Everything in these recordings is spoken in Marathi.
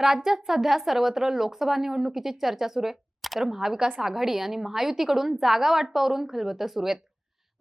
राज्यात सध्या सर्वत्र लोकसभा निवडणुकीची चर्चा सुरू आहे. तर महाविकास आघाडी आणि महायुतीकडून जागा वाटपावरून खलबत सुरू आहेत.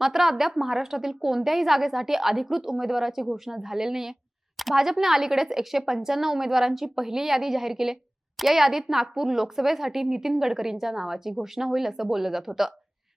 मात्र अद्याप महाराष्ट्रातील कोणत्याही जागेसाठी अधिकृत उमेदवाराची घोषणा झालेली नाहीये. भाजपने अलीकडेच एकशे पंच्याण्णव उमेदवारांची पहिली यादी जाहीर केली या यादीत नागपूर लोकसभेसाठी नितीन गडकरींच्या नावाची घोषणा होईल असं बोललं जात होतं.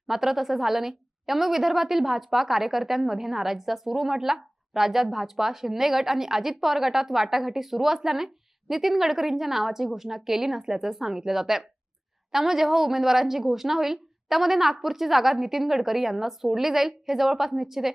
मात्र तसं झालं नाही. त्यामुळे विदर्भातील भाजपा कार्यकर्त्यांमध्ये नाराजीचा सुरू म्हटला राज्यात भाजपा शिंदे गट आणि अजित पवार गटात वाटाघाटी सुरू असल्याने नितीन गडकरींच्या नावाची घोषणा केली नसल्याचं सांगितलं जात आहे त्यामुळे जेव्हा उमेदवारांची घोषणा होईल त्यामध्ये नागपूरची जागा नितीन गडकरी यांना सोडली जाईल हे जवळपास निश्चित आहे.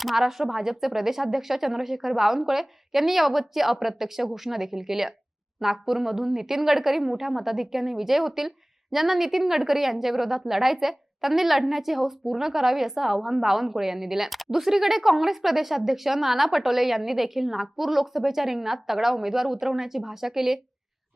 महाराष्ट्र भाजपचे प्रदेशाध्यक्ष चंद्रशेखर बावनकुळे यांनी याबाबतची अप्रत्यक्ष घोषणा देखील केली आहे. नागपूरमधून नितीन गडकरी मोठ्या मताधिक्याने विजय होतील ज्यांना नितीन गडकरी यांच्या विरोधात लढायचे त्यांनी लढण्याची हौस पूर्ण करावी असं आव्हान बावनकुळे यांनी दिलं दुसरीकडे काँग्रेस प्रदेशाध्यक्ष नाना पटोले यांनी देखील नागपूर लोकसभेच्या रिंगणात तगडा उमेदवार उतरवण्याची भाषा केली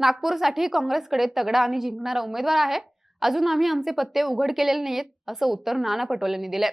नागपूरसाठी काँग्रेसकडे तगडा आणि जिंकणारा उमेदवार आहे. अजून आम्ही आमचे पत्ते उघड केलेले नाहीत असं उत्तर नाना पटोलेंनी दिलंय.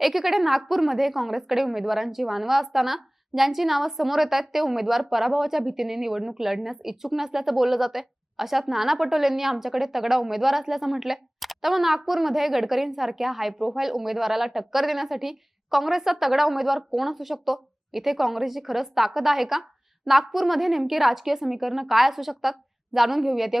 एकीकडे नागपूरमध्ये काँग्रेसकडे उमेदवारांची वानवा असताना ज्यांची नावं समोर येत आहेत ते उमेदवार पराभवाच्या भीतीने निवडणूक लढण्यास इच्छुक नसल्याचं बोललं जातंय. अशात नाना पटोलेंनी आमच्याकडे तगडा उमेदवार असल्याचं म्हटलंय. त्यामुळे नागपूरमध्ये गडकरींसारख्या हाय प्रोफाईल उमेदवाराला टक्कर देण्यासाठी काँग्रेसचा तगडा उमेदवार कोण असू शकतो? इथे काँग्रेसची खरंच ताकद आहे का? नागपूरमध्ये नेमकी राजकीय समीकरणं काय असू शकतात? जाणून घेऊयात या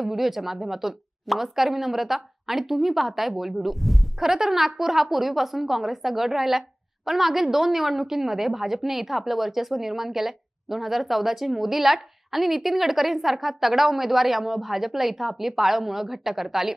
व्हिडिओच्या माध्यमातून. नमस्कार मी नम्रता आणि तुम्ही पाहताय बोल भिडू. खरं तर नागपूर हा पूर्वीपासून काँग्रेसचा गड राहिलाय. पण मागील दोन निवडणुकींमध्ये भाजपने इथं आपलं वर्चस्व निर्माण केलंय. दोन हजार चौदाची मोदी लाट आणि नितीन गडकरींसारखा तगडा उमेदवार यामुळे भाजपला इथं आपली पाळमुळं घट्ट करता आली.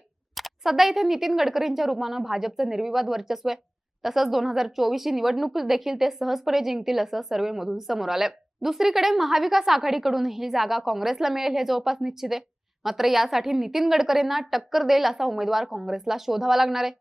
सध्या इथे नितीन गडकरींच्या रूपानं भाजपचं निर्विवाद वर्चस्व आहे. तसंच दोन हजार चोवीसची निवडणूक देखील ते सहजपणे जिंकतील असं सर्वेमधून समोर आलंय. दुसरीकडे महाविकास आघाडीकडून ही जागा काँग्रेसला मिळेल हे जवळपास निश्चित आहे. मात्र यासाठी नितीन गडकरींना टक्कर देईल असा उमेदवार काँग्रेसला शोधावा लागणार आहे.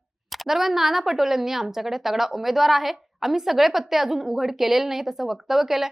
दरम्यान नाना पटोलेंनी आमच्याकडे तगडा उमेदवार आहे. आम्ही सगळे पत्ते अजून उघड केलेले नाही तसं वक्तव्य केलंय.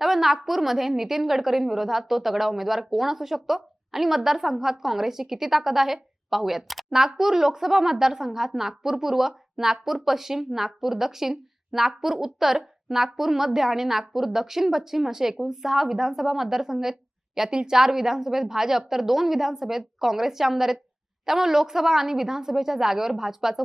त्यामुळे नागपूरमध्ये नितीन गडकरींविरोधात तो तगडा उमेदवार कोण असू शकतो? आणि मतदारसंघात काँग्रेसची किती ताकद आहे? पाहूयात. नागपूर लोकसभा मतदारसंघात नागपूर पूर्व नागपूर पश्चिम नागपूर दक्षिण नागपूर उत्तर नागपूर मध्य आणि नागपूर दक्षिण पश्चिम असे एकूण सहा विधानसभा मतदारसंघ आहेत. यातील चार विधानसभेत भाजप तर दोन विधानसभेत काँग्रेसचे आमदार आहेत. त्यामुळे लोकसभा आणि विधानसभेच्या जागेवर भाजपाचं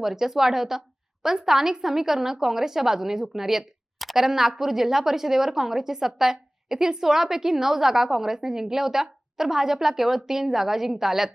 वर्चस्व आढळतं पण स्थानिक समीकरणं काँग्रेसच्या बाजूने झुकणारी आहेत. कारण नागपूर जिल्हा परिषदेवर काँग्रेसची सत्ता आहे. येथील सोळा पैकी नऊ जागा काँग्रेसने जिंकल्या होत्या. तर भाजपला केवळ तीन जागा जिंकता आल्यात.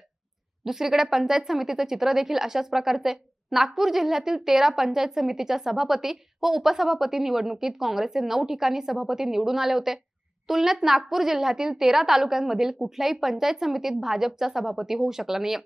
दुसरीकडे पंचायत समितीचं चित्र देखील अशाच प्रकारचे. नागपूर जिल्ह्यातील तेरा पंचायत समितीच्या सभापती व उपसभापती निवडणुकीत काँग्रेसचे नऊ ठिकाणी सभापती निवडून आले होते. तुलनेत नागपूर जिल्ह्यातील तेरा तालुक्यांमधील कुठल्याही पंचायत समितीत भाजपचा सभापती होऊ शकला नाहीये.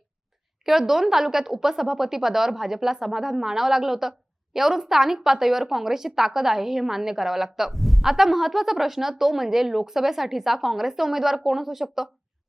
केवळ दोन तालुक्यात उपसभापती पदावर भाजपला समाधान मानावं लागलं होतं. यावरून स्थानिक पातळीवर काँग्रेसची ताकद आहे हे मान्य करावं लागतं. आता महत्त्वाचा प्रश्न तो म्हणजे लोकसभेसाठीचा काँग्रेसचा उमेदवार कोण असू शकतो?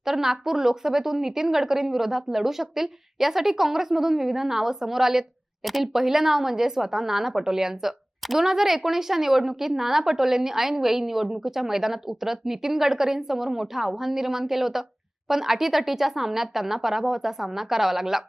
तर नागपूर लोकसभेतून नितीन गडकरींविरोधात लढू शकतील यासाठी काँग्रेसमधून विविध नावं समोर आलेत. यातील पहिलं नाव म्हणजे स्वतः नाना पटोले यांचं. दोन हजार एकोणीसच्या निवडणुकीत नाना पटोलेंनी ऐनवेळी निवडणुकीच्या मैदानात उतरत नितीन गडकरींसमोर मोठं आव्हान निर्माण केलं होतं. पण अटीतटीच्या सामन्यात त्यांना पराभवाचा सामना करावा लागला.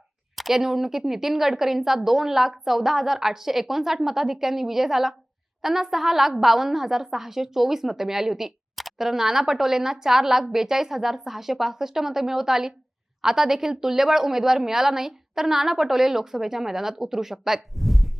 या निवडणुकीत नितीन गडकरींचा दोन लाख चौदा हजार आठशे एकोणसाठ मताधिक्यांनी विजय झाला. त्यांना सहा लाख बावन्न हजार सहाशे चोवीस मतं मिळाली होती. तर नाना पटोलेंना चार लाख बेचाळीस हजार सहाशे पासष्ट मतं मिळवता आली. आता देखील तुल्यबळ उमेदवार मिळाला नाही तर नाना पटोले लोकसभेच्या मैदानात उतरू शकतात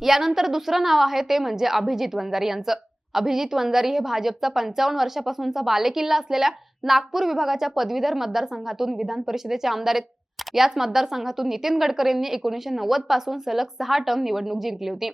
यानंतर दुसरं नाव आहे ते म्हणजे अभिजित वंजारी यांचं. अभिजित वंजारी हे भाजपचा पंचावन्न वर्षापासूनचा बालेकिल्ला असलेल्या नागपूर विभागाच्या पदवीधर मतदारसंघातून विधान परिषदेचे आमदार आहेत. याच मतदारसंघातून नितीन गडकरींनी एकोणीसशे नव्वदपासून सलग सहा टर्म निवडणूक जिंकली होती.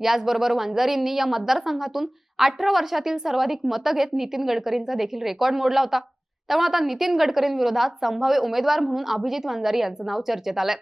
याचबरोबर वंजारींनी या मतदारसंघातून अठरा वर्षातील सर्वाधिक मतं घेत नितीन गडकरींचा देखील रेकॉर्ड मोडला होता. त्यामुळे आता नितीन गडकरींविरोधात संभाव्य उमेदवार म्हणून अभिजित वंजारी यांचं नाव चर्चेत आलंय.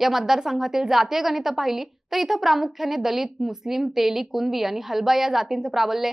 या मतदारसंघातील जातीय गणित पाहिली तर इथं प्रामुख्याने दलित मुस्लिम तेली कुणबी आणि हलबा या जातींचं प्राबल्य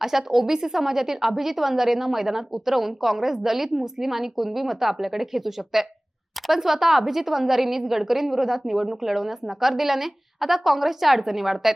अशात ओबीसी समाजातील अभिजित वंजारीनं मैदानात उतरवून काँग्रेस दलित मुस्लिम आणि कुणबी मतं आपल्याकडे खेचू शकते पण स्वतः अभिजित वंजारींनीच गडकरींविरोधात निवडणूक लढवण्यास नकार दिल्याने आता काँग्रेसच्या अडचणी वाढतायत.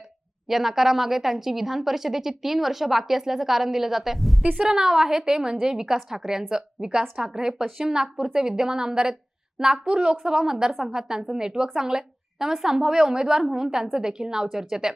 या नकारामागे त्यांची विधान परिषदेची तीन वर्ष बाकी असल्याचं कारण दिलं जात आहे तिसरं नाव आहे ते म्हणजे विकास ठाकरे यांचं. विकास ठाकरे हे पश्चिम नागपूरचे विद्यमान आमदार आहेत. नागपूर लोकसभा मतदारसंघात त्यांचं नेटवर्क चांगलं आहे त्यामुळे संभाव्य उमेदवार म्हणून त्यांचं देखील नाव चर्चेत आहे.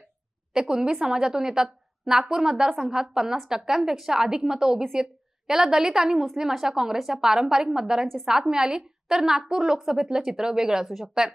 ते कुणबी समाजातून येतात. नागपूर मतदारसंघात पन्नास टक्क्यांपेक्षा अधिक मतं ओबीसी आहेत. याला दलित आणि मुस्लिम अशा काँग्रेसच्या पारंपरिक मतदारांची साथ मिळाली तर नागपूर लोकसभेतलं चित्र वेगळं असू शकतंय.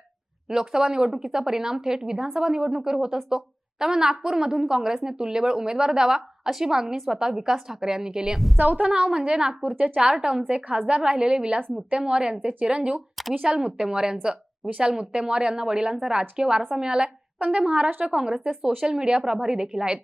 लोकसभा निवडणुकीचा परिणाम थेट विधानसभा निवडणुकीवर होत असतो. त्यामुळे नागपूरमधून काँग्रेसने तुल्यबळ उमेदवार द्यावा अशी मागणी स्वतः विकास ठाकरे यांनी केली आहे. चौथं नाव म्हणजे नागपूरचे चार टर्मचे खासदार राहिलेले विलास मुत्तेमवार यांचे चिरंजीव विशाल मुत्तेमवार यांचं. विशाल मुत्तेमवार यांना वडिलांचा राजकीय वारसा मिळालाय पण ते महाराष्ट्र काँग्रेसचे सोशल मीडिया प्रभारी देखील आहेत.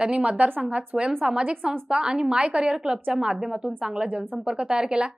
त्यांनी मतदारसंघात स्वयं सामाजिक संस्था आणि माय करिअर क्लबच्या माध्यमातून चांगला जनसंपर्क तयार केला.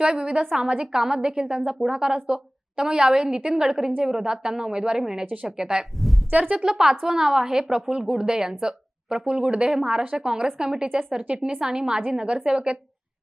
शिवाय विविध सामाजिक कामात देखील त्यांचा पुढाकार असतो. त्यामुळे यावेळी नितीन गडकरींच्या विरोधात त्यांना उमेदवारी मिळण्याची शक्यता आहे. चर्चेतलं पाचवं नाव आहे प्रफुल गुडदे यांचं. प्रफुल गुडदे हे महाराष्ट्र काँग्रेस कमिटीचे सरचिटणीस आणि माजी नगरसेवक आहेत.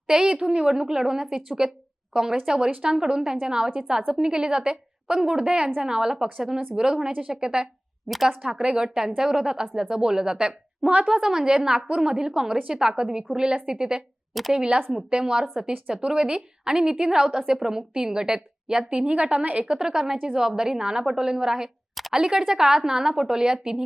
तेही इथून निवडणूक लढवण्यास इच्छुक आहेत. काँग्रेसच्या वरिष्ठांकडून त्यांच्या नावाची चाचपणी केली जाते पण गुडदे यांच्या नावाला पक्षातूनच विरोध होण्याची शक्यता आहे. विकास ठाकरे गट त्यांच्या विरोधात असल्याचं बोललं जात आहे महत्वाचं म्हणजे नागपूरमधील काँग्रेसची ताकद विखुरलेल्या स्थितीत आहे. इथे विलास मुत्तेमवार सतीश चतुर्वेदी आणि नितीन राऊत असे प्रमुख तीन गट आहेत. या तिन्ही गटांना एकत्र करण्याची जबाबदारी नाना पटोलेंवर आहे. अलीकडच्या काळात नाना पटोले या तिन्ही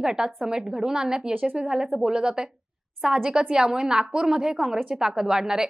गटात समेट घडवून आणण्यात यशस्वी झाल्याचं बोललं जात आहे साहजिकच यामुळे नागपूरमध्ये काँग्रेसची ताकद वाढणार आहे.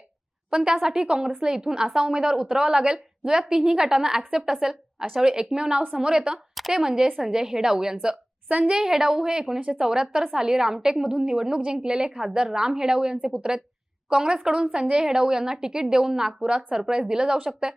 पण त्यासाठी काँग्रेसला इथून असा उमेदवार उतरावा लागेल जो या तिन्ही गटांना ऍक्सेप्ट असेल. अशा वेळी एकमेव नाव समोर येतं ते म्हणजे संजय हेडाऊ यांचं. संजय हेडाऊ हे एकोणीसशे चौऱ्याहत्तर साली रामटेक मधून निवडणूक जिंकलेले खासदार राम हेडाऊ यांचे पुत्र आहेत. काँग्रेसकडून संजय हेडाऊ यांना तिकीट देऊन नागपुरात सरप्राईज दिलं जाऊ शकतंय.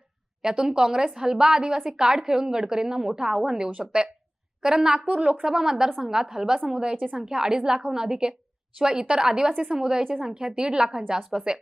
यातून काँग्रेस हलबा आदिवासी कार्ड खेळून गडकरींना मोठं आव्हान देऊ शकते कारण नागपूर लोकसभा मतदारसंघात हलबा समुदायाची संख्या अडीच लाखाहून अधिक आहे. शिवाय इतर आदिवासी समुदायाची संख्या दीड लाखांच्या आसपास आहे.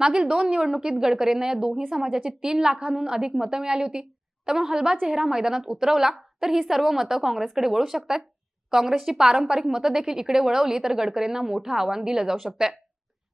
मागील दोन निवडणुकीत गडकरींना या दोन्ही समाजाची तीन लाखांहून अधिक मतं मिळाली होती. त्यामुळे हलबा चेहरा मैदानात उतरवला तर ही सर्व मतं काँग्रेसकडे वळू शकतात. काँग्रेसची पारंपरिक मतं देखील इकडे वळवली तर गडकरींना मोठं आव्हान दिलं जाऊ शकतंय.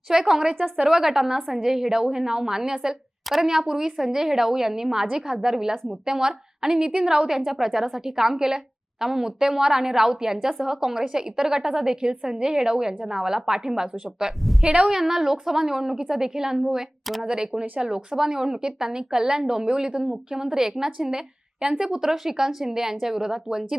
शिवाय काँग्रेसच्या सर्व गटांना संजय हेडाऊ हे नाव मान्य असेल. कारण यापूर्वी संजय हेडाऊ यांनी माजी खासदार विलास मुत्तेमवार आणि नितीन राऊत यांच्या प्रचारासाठी काम केलंय. त्यामुळे मुत्तेमवार आणि राऊत यांच्यासह काँग्रेसच्या इतर गटाचा देखील संजय हेडाऊ यांच्या नावाला पाठिंबा असू शकतोय. हेडाऊ यांना लोकसभा निवडणुकीचा देखील अनुभव आहे. दोन हजार एकोणीसच्या लोकसभा निवडणुकीत त्यांनी कल्याण डोंबिवलीतून मुख्यमंत्री एकनाथ शिंदे यांचे पुत्र श्रीकांत शिंदे यांच्या विरोधात वंचित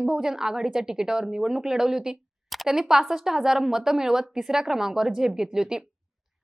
बहुजन आघाडीच्या तिकिटावर निवडणूक लढवली होती. त्यांनी पासष्ट हजार मतं मिळवत तिसऱ्या क्रमांकावर झेप घेतली होती.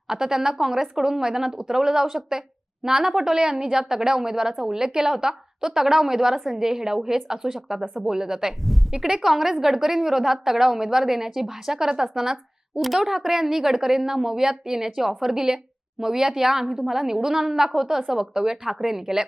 आता त्यांना काँग्रेसकडून मैदानात उतरवलं जाऊ शकते नाना पटोले यांनी ज्या तगड्या उमेदवाराचा उल्लेख केला होता तो तगडा उमेदवार संजय हेडाऊ हेच असू शकतात असं बोललं जात आहे इकडे काँग्रेस गडकरींविरोधात तगडा उमेदवार देण्याची भाषा करत असतानाच उद्धव ठाकरे यांनी गडकरींना मवियात येण्याची ऑफर दिली मवियात या आम्ही तुम्हाला निवडून आणून दाखवतो असं वक्तव्य ठाकरेंनी केलंय.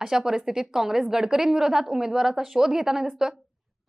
अशा परिस्थितीत काँग्रेस गडकरींविरोधात उमेदवाराचा शोध घेताना दिसतोय.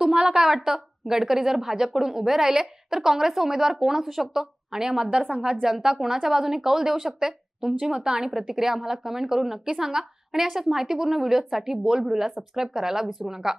तुम्हाला काय वाटतं? गडकरी जर भाजपकडून उभे राहिले तर काँग्रेसचा उमेदवार कोण असू शकतो? आणि या मतदारसंघात जनता कोणाच्या बाजूने कौल देऊ शकते? तुमची मतं आणि प्रतिक्रिया आम्हाला कमेंट करून नक्की सांगा. आणि अशाच माहितीपूर्ण व्हिडिओसाठी बोल भिडूला सबस्क्राईब करायला विसरू नका.